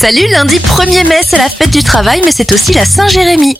Salut, lundi 1er mai, c'est la fête du travail, mais c'est aussi la Saint-Jérémy.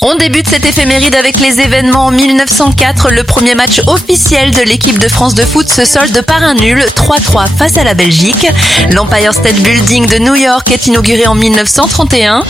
On débute cette éphéméride avec les événements en 1904. Le premier match officiel de l'équipe de France de foot se solde par un nul 3-3 face à la Belgique. L'Empire State Building de New York est inauguré en 1931.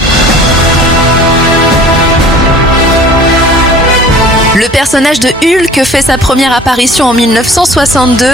Le personnage de Hulk fait sa première apparition en 1962.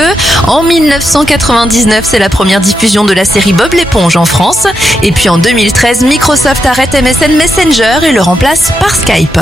En 1999, c'est la première diffusion de la série Bob l'éponge en France. Et puis en 2013, Microsoft arrête MSN Messenger et le remplace par Skype.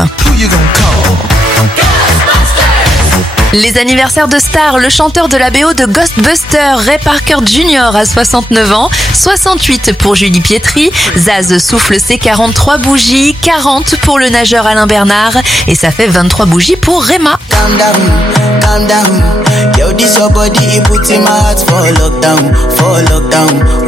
Les anniversaires de stars, le chanteur de la BO de Ghostbusters, Ray Parker Jr. à 69 ans, 68 pour Julie Pietri, Zaz souffle ses 43 bougies, 40 pour le nageur Alain Bernard et ça fait 23 bougies pour lockdown,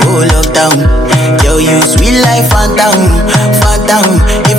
oh. Yo, you sweet life.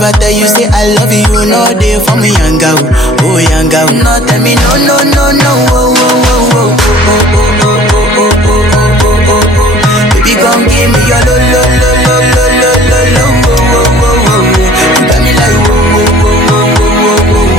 I tell you say I love you, know they for me, young girl, oh young girl. No, tell me no, no, no, no, oh, oh, oh, oh, oh, oh, oh, oh, oh, oh, oh, oh, oh. Baby, come give me your lo, lo, lo, lo, lo, lo, lo, lo, oh, oh, oh, oh, oh. You got me like, oh, oh, oh, oh, oh, oh, oh,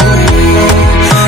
oh.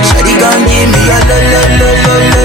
Shawty gon' give me your lo lo lo lo lo